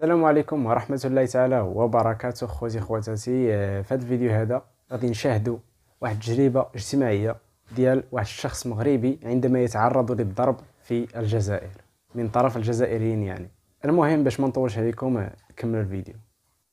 السلام عليكم ورحمة الله تعالى وبركاته خوتي خواتاتي. آه، في هذا الفيديو هذا غادي نشاهدوا واحد التجربة اجتماعية ديال واحد الشخص مغربي عندما يتعرض للضرب في الجزائر من طرف الجزائريين يعني. المهم باش ما نطولش عليكم آه، كملوا الفيديو.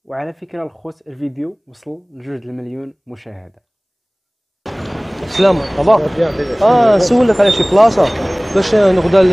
وعلى فكرة الخوت الفيديو وصل لجوج المليون مشاهدة. سلام بابا. آه نسولك على شي بلاصة باش نغدا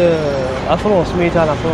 العفرون سميتها العفرون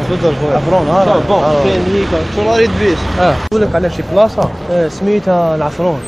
عفرون آه بون آه. كاين هيك شو راه بيس آه. نسولك على شي بلاصه آه، سميتها العفرون.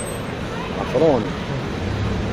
عفرون.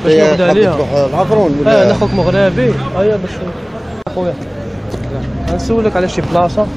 باش نغدا عليها. العفرون آه ولا ناخوك مغربي. هيا باش أخويا. نسولك على شي بلاصه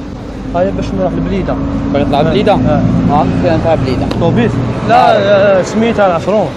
هيا باش نروح لبليدة. باغي تطلع بليدة؟ آه. عرفت فين تطلع بليدة. طوبيس. لا آه، سميتها العفرون.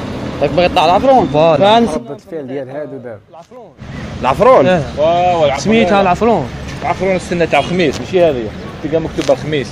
ياك باغي تطلع العفرون؟ فوالا. ردة الفعل ديال هادو دابا. العفرون. آه، واو العفرون. سميتها العفرون. عفرون السنة تاع الخميس ماشي هذه؟ تلقى مكتوبة الخميس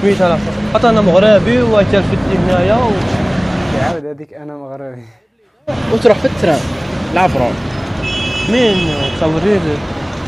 سميتها العفرون حتى أنا مغربي وتلفتني هنايا و... يعاود هذيك أنا مغربي. وتروح في الترام العفرون. مين؟ تصوري لي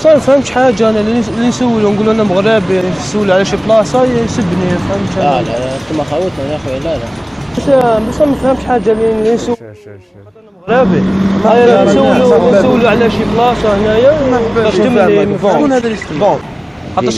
صار ما فهمتش حاجة أنا اللي اللي نسولو نقول أنا مغربي نسولو على شي بلاصة يسبني فهمت؟ لا أنا لا لا انتما خوتنا يا خويا لا لا. بس أنا ما فهمتش حاجة شوف مغربي نسولو نسولو على شي بلاصه هنايا باش تملي شكون هذا اللي بون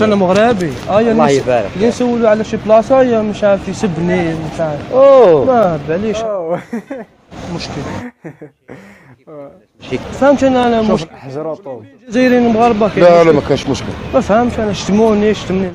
أنا مغربي الله يبارك. اللي نسولو على شي بلاصه يا مش عارف يسبني مش عارف. أوه. ما باليش. مشكل فهمت أنا أنا مش جزائريين مغاربة كاين لا لا. ما كانش مشكل ما فهمتش أنا شتموني شتمني.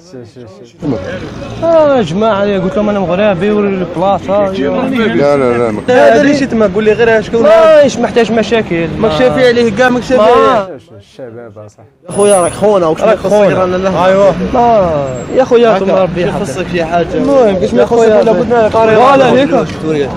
آه جماعة أنا قلت لهم أنا مغربي والبلاصة. لا لا لا ما هذا اللي شتما قول لي غير شكون؟ ماش محتاج مشاكل. ماك شافي عليه كاع شافي ما. شوف شوف الشباب صح خويا راك خونا راك خونا. ايوا ما. يا خويا أنتم ربي يحفظك خصك شي حاجة. المهم قلت يا خويا ولا قلنا لك ولا هيك.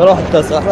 روح انت صح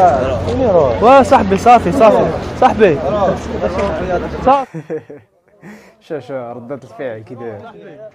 وا صاحبي صافي صافي. صاحبي. صافي شوف شوف ردة الفعل كي داير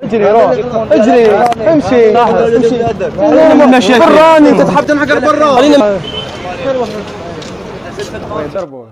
اجري روح اجري امشي امشي مشاكل براني انت تحب تنحق برا خلينا يضربوه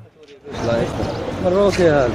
مروكي هذا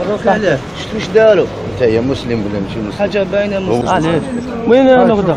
مروكي علاش شفت واش داروا انت يا مسلم ولا ماشي مسلم حاجة باينه علاش وين نغدا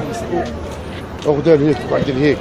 غدا لهيك بعد لهيك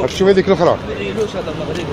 راك شوف هذيك الأخرى.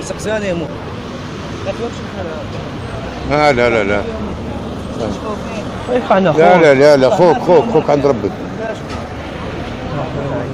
سقساني مو لا لا لا لا. لا لا لا لا خوك خوك خوك عند ربك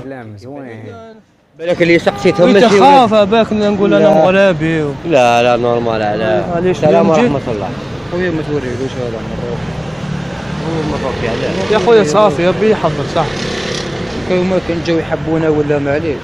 كلام زوين بالك اللي سقسيتهم انت ماشي خاف باك نقول أنا لا. مغربي. و- لا لا نورمال لا علاش السلام؟ ورحمة الله. خويا ما توريلوش هذا مروكي علاش يا خويا صافي ربي يحفظك صح. هما كان جاو يحبونا ولا معليش.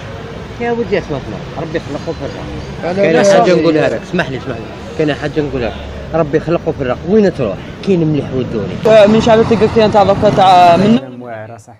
يا ودي اسمع اسمع ربي خلقه في الرق. كاين. حاجة نقولها لك. اسمح لي اسمح لي. كاين حاجة نقولها لك. ربي خلقه في الرق. وين تروح؟ كاين مليح ودوني من شعب تلقى تاع دوكا تاع من كلام واعر صح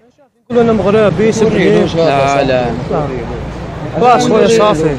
نقول أنا مغربي سبني لا لا. خلاص خويا صافي.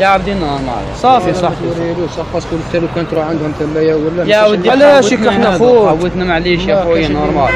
يا عبدي نورمال. صافي صح توريلوش باسكو انت لو كان تروح عندهم تمايا ولا يا ودي علاش إحنا هذا، خوك؟ حاوتنا معليش يا خويا نورمال.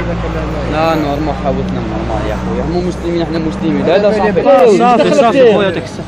لا نورمال حاوتنا نورمال يا خويا هم مسلمين إحنا مسلمين. لا لا صافي. صافي صافي. خويا ديك الساعة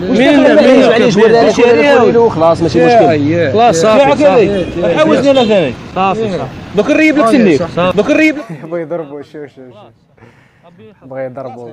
مين؟ مين؟ معليش ولا خلاص ماشي مشكل خلاص صافي. صافي حوزنا لا ثاني. صافي صافي. دوك نريب لك سنيك دوك نريب بغى يضربوا. شوف شوف شوف بغى يضربوا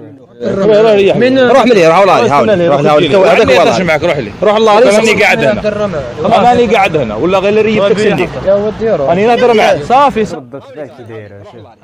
من روح ملي روح والله حاول روح حاول هذاك والله. معك روح لي روح الله راني قاعد هنا. راني قاعد هنا. ولا غير ريب لك سنيك يا ودي روح. راني نهضر معك صافي. شوف.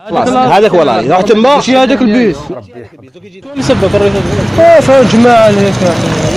خلاص. هذاك والله. روح تما ماشي هذاك البيس. نسبك آه فهمت جماعة هيك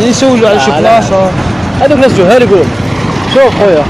يسولوا على شي بلاصة. هذوك ناس جهال يقول. شوف خويا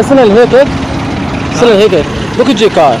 اسنى لهيك اسنى لهيك دوك تجي كار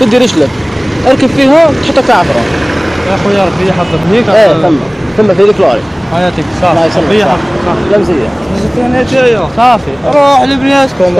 تدي رجلك اركب فيها تحطها كعفره يا خويا ربي يحفظك هيك إيه ثم ثم في ذيك لوري حياتك صافي ربي صح. يحفظك. صافي. لا مزيه أنا جاية صافي. روح لبناتكم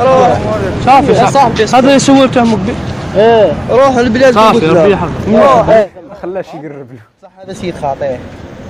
روح. صافي صافي. هذا اللي سولته مقبل إيه. روح البلاد صافي ربي يحفظك. إيه ما خلاش يقرب له. هذا سيد خاطئ.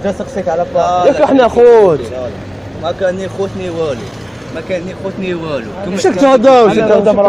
جا سقسيك على بلاصه ياك إحنا خوت. ما كاني خوتني والي. ما كان يخوتني والو. واش تهضر واش تهضر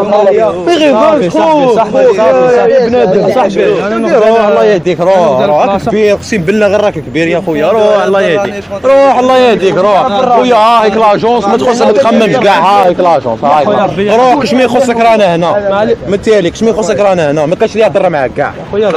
غير صاحبي صاحبي صاحبي صاحبي بنادم صاحبي روح الله يهديك روح. روح راك كبير أقسم بالله غير راك كبير يا خويا. روح الله يهديك. روح الله يهديك روح. خويا ها هيك l'agence ما تخص ما تخممش كاع ها هيك l'agence ها هيك. روح ما يخصك رانا هنا. متالي كش ما يخصك رانا هنا. ما كاش اللي يهضر معاك كاع. خويا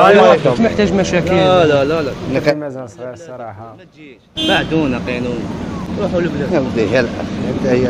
مش محتاج مشاكل. لا لا لا لا. مازال صغير الصراحه بعدونا قانون روحوا لبلاد يا ودي يلا. يبدأ هي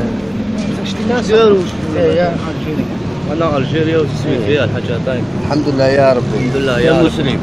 أنا الجيريا وتسميت فيها الحاجة طيب الحمد لله يا ربي. الحمد لله يا مسلم.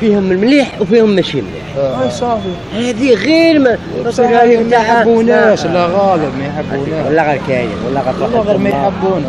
فيهم المليح وفيهم ماشي مليح اي صافي. هذه غير ما ما يحبوناش لا. غالب ما يحبوناش. ولا غير كاين ولا غير والله غير ما يحبونا.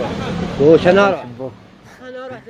واش أنا رحت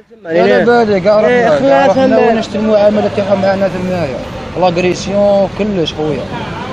كاع إيه، كاع خلاص أنا- ونشت المعامله تاعهم معنا تمايا لاغريسيون كلش خويا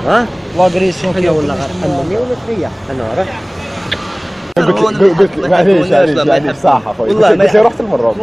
ها؟ لاغريسيون أنا ولا غير؟ حمامي ولا تريح أنا رحت قلت قلت معليش معليش معليش صح اخويا والله ما قلت لي رحت المرة.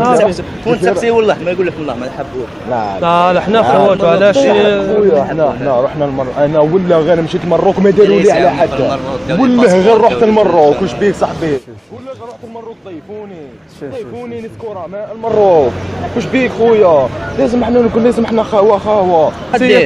وانت تسقسي والله ما يقول لك والله ما يحبوك لا لا لا حنا خوات علاش خويا إحنا إحنا رحنا المر أنا ولا غير مشيت مروك ما داروا لي على حتى. المروك. ولا غير رحت المروك واش بيك صاحبي. ولا غير رحت المروك ضيفوني ضيفوني نذكر ماء المروك واش بيك خويا. لازم إحنا نكون لازم إحنا خاوة خاوة.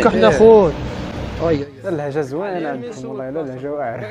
إحنا خوت. لا اللهجه زوينه عندكم والله لا اللهجه واعره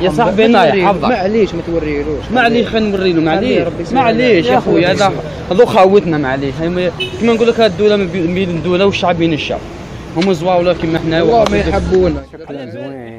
يا صاحبي أنا حافظك معليش ما توريلوش معليش خلينا نوري له معليش معليش. يا خويا هذا هذو خاوتنا معليش كما نقول لك الدولة بين الدولة والشعب بين الشعب هم زواوله كما حنا والله ما يحبونا زوين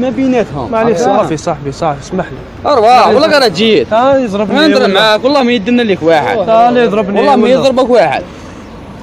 ما بيناتهم معليش صافي صاحبي صافي اسمح لي ارواح والله غير جيت ها يضربني ولا- معاك والله ما يدنا لك واحد لا يضربني والله ما يضربك واحد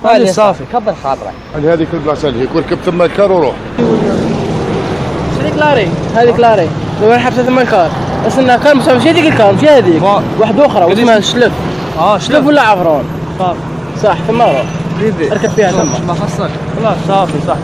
معليش صافي. كبر خاطرك. هذيك البلاصه اللي هيك وركب ثم الكار وروح. هذيك لاري. هذيك لاري. لو حبسه ثم الكار بس انها كار مش هذيك الكار مش هذيك. واحدة أخرى اسمها شلف. آه شلف. ولا عفرون صافي. صح ثم روح اركب فيها ثم ما خصك خلاص صافي صاحبي.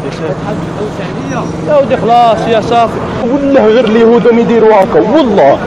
يا ودي خلاص يا صافي. والله غير اليهود ما يديروا هكا. والله.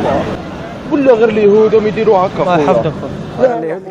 ولا غير اليهود ما يديروا هكا. الله. يحفظك. اليهود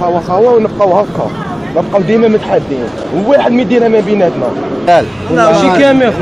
خاوة خاوة ونبقاو هكا. نبقاو ديما متحدين. وواحد ما يدينا ما بيناتنا. ماشي كامل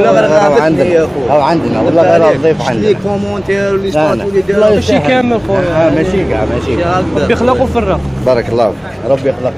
عندنا. أو عندنا. والله غير ضيف ليك كومونتير واللي صوتوا اللي داروا ماشي كامل خويا ماشي كاع ماشي. كاع ربي يخلقوا في الرق بارك الله فيك. ربي يخلقك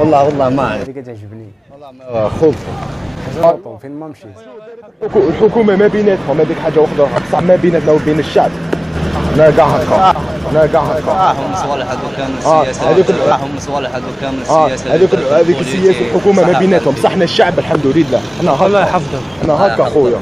والله والله ما هذه كتعجبني. أخوك حاجة لطون فين ما مشيت الحكومة ما بيناتهم. هذيك حاجة واحدة اقصى ما بيناتنا وبين الشعب. لا كاع هكا. لا كاع هكا راحوا مصالح هذوك كان آه، السياسة هذوك راحوا مصالح هذوك كان آه السياسة هذيك هذيك السياسة الحكومة ما بيناتهم. صح إحنا الشعب الحمد لله. إحنا الله هكا يحفظك إحنا هكا خويا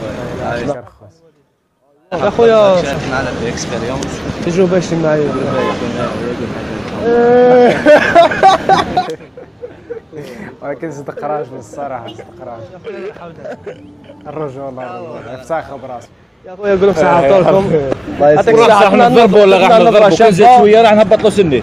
يا خويا شارك معنا في اكسبيريونس تجربه اجتماعيه ولكن صدق راجل الصراحة صدق راجل الرجوله الرجوله افتخر براسه يا خويا نقول لك صحه طولكم. يعطيك راح الصحه راح نضربوا ولا راح نضربوا كل زيت شوية؟ راح نهبط له سنه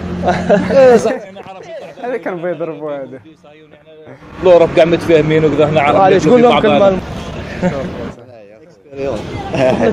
هذا كان بغى يضربوا هذا لورب كاع متفاهمين وكذا هنا عرب قول لهم. كلمه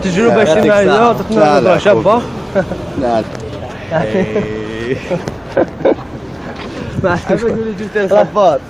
تجربه اجتماعيه عطتنا نظره شابه لا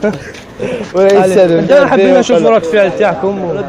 أنت حبينا نشوف رد فعل تاعكم.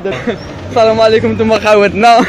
السلام عليكم أنتم خاوتنا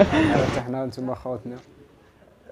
إحنا أنتم خوتنا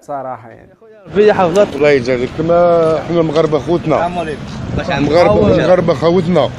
صراحة يعني. ربي يحفظك الله يجازيك كما إحنا المغاربه خوتنا. المغاربه المغاربه خوتنا.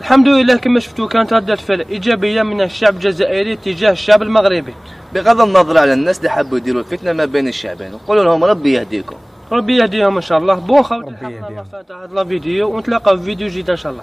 الحمد لله كما شفتوا كانت ردة فعل إيجابية من الشعب الجزائري تجاه الشعب المغربي. بغض النظر على الناس اللي حبوا يديروا الفتنة ما بين الشعبين. وقولوا لهم ربي يهديكم. ربي يهديهم إن شاء الله. bon خاوتي ربي يهديهم. هذا الفيديو. ونتلاقاو في فيديو جديد إن شاء الله.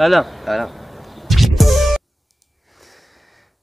أنا.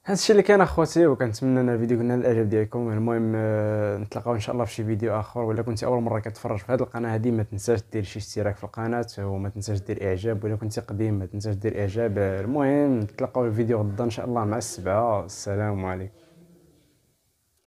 هذا الشيء اللي كان اخوتي وكنتمنى أن الفيديو يكون نال الاعجاب ديالكم. المهم آه، نتلاقاو إن شاء الله في شي فيديو آخر ولا كنتي أول مرة كتفرج في هذه القناة هذه ما تنساش دير شي اشتراك في القناة وما تنساش دير إعجاب ولا كنتي قديم ما تنساش دير إعجاب. المهم نتلاقاو الفيديو غدا إن شاء الله مع السبعة. السلام عليكم.